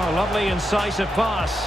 Oh, lovely incisive pass.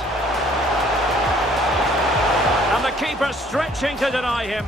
And the keeper stretching to deny him.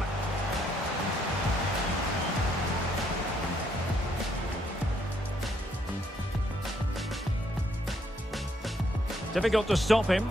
Difficult to stop him.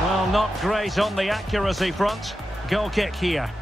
Well, not great on the accuracy front. Goal kick here.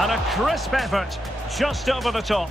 And a crisp effort, just over the top.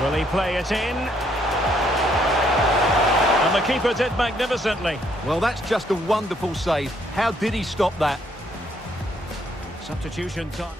Will he play it in? And the keeper did magnificently. Well, that's just a wonderful save. How did he stop that? Substitution time.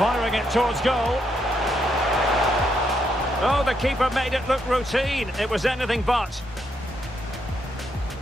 Firing it towards goal. Oh, the keeper made it look routine. It was anything but.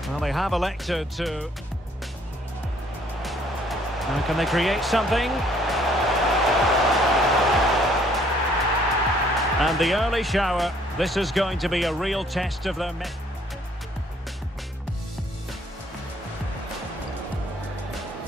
Well, they have elected to... Now, can they create something? And the early shower, this is going to be a real test of their...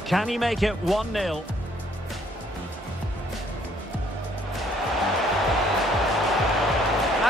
Can he make it 1-0?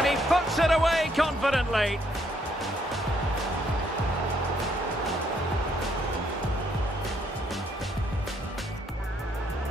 And he puts it away confidently.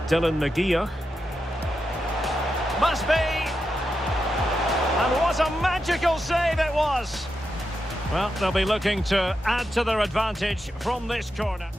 Dylan McGeouch. Must be! And what a magical save it was! Well, they'll be looking to add to their advantage from this corner.